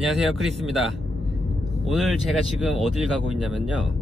안녕하세요. 크리스입니다. 오늘 제가 지금 어딜 가고 있냐면요.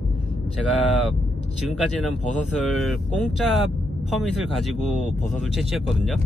제가 지금까지는 버섯을 공짜 permit을 가지고 버섯을 채취했거든요.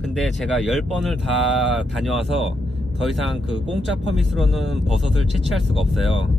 근데 제가 10번을 다 다녀와서 더 이상 그 공짜 permit으로는 버섯을 채취할 수가 없어요.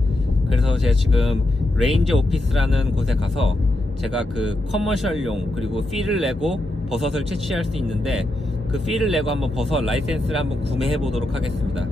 그래서 제가 지금 ranger office라는 곳에 가서 제가 그 commercial용 그리고 fee를 내고 버섯을 채취할 수 있는데 그 피를 내고 한번 버섯 라이센스를 한번 구매해 보도록 하겠습니다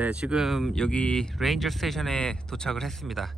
네, 지금 여기 ranger station에 도착을 했습니다.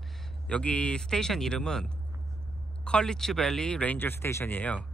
여기 스테이션 이름은 Cowlitz Valley Ranger Station이에요.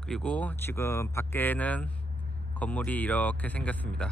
그리고 지금 밖에는 건물이 이렇게 생겼습니다.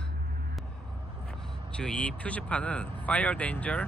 지금 이 표지판은 Fire Danger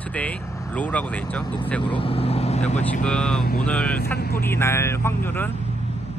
Today Low라고 되어 있죠. 녹색으로. 그리고 지금 오늘 산불이 날 확률은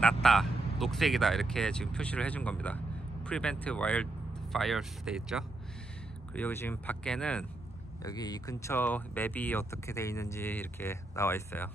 낮다. 녹색이다. 이렇게 지금 표시를 해준 겁니다. Prevent Wildfires 되어 있죠. 여기 지금 밖에는 여기 이 근처 맵이 어떻게 되어 있는지 이렇게 나와 있어요.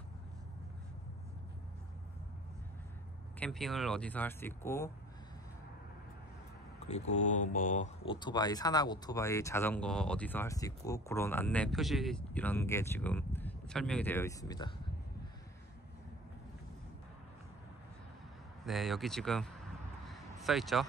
캠핑을 어디서 할 수 있고 그리고 뭐 오토바이 산악 오토바이 자전거 어디서 할 수 있고 그런 안내 표시 이런 게 지금 설명이 되어 있습니다. 네 여기 지금 써 있죠?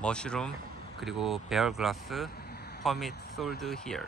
머쉬룸 그리고 베어 글라스 permit sold here.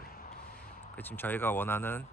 지금 저희가 원하는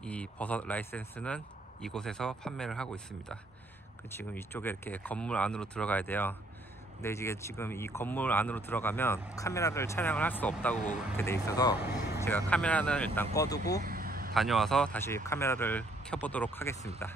이 버섯 라이센스는 이곳에서 판매를 하고 있습니다. 지금 이쪽에 이렇게 건물 안으로 들어가야 돼요. 근데 이게 지금 이 건물 안으로 들어가면 카메라를 촬영을 할 수 없다고 이렇게 돼 있어서 제가 카메라는 일단 꺼두고 다녀와서 다시 카메라를 켜보도록 하겠습니다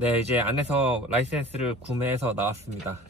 네 이제 안에서 라이센스를 구매해서 나왔습니다.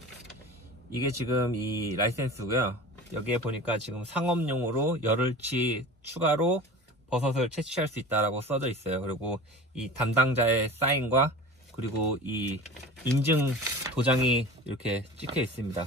이게 지금 이 라이센스고요. 여기에 보니까 지금 상업용으로 열흘치 추가로 버섯을 채취할 수 있다라고 써져 있어요. 그리고 이 담당자의 사인과 그리고 이 인증 도장이 이렇게 찍혀 있습니다.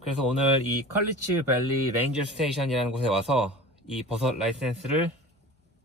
그래서 오늘 이 Cowlitz Valley Ranger Station이라는 곳에 와서 이 버섯 라이센스를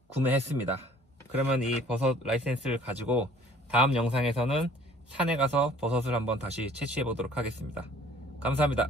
구매했습니다. 그러면 이 버섯 라이센스를 가지고 다음 영상에서는 산에 가서 버섯을 한번 다시 채취해 보도록 하겠습니다. 감사합니다.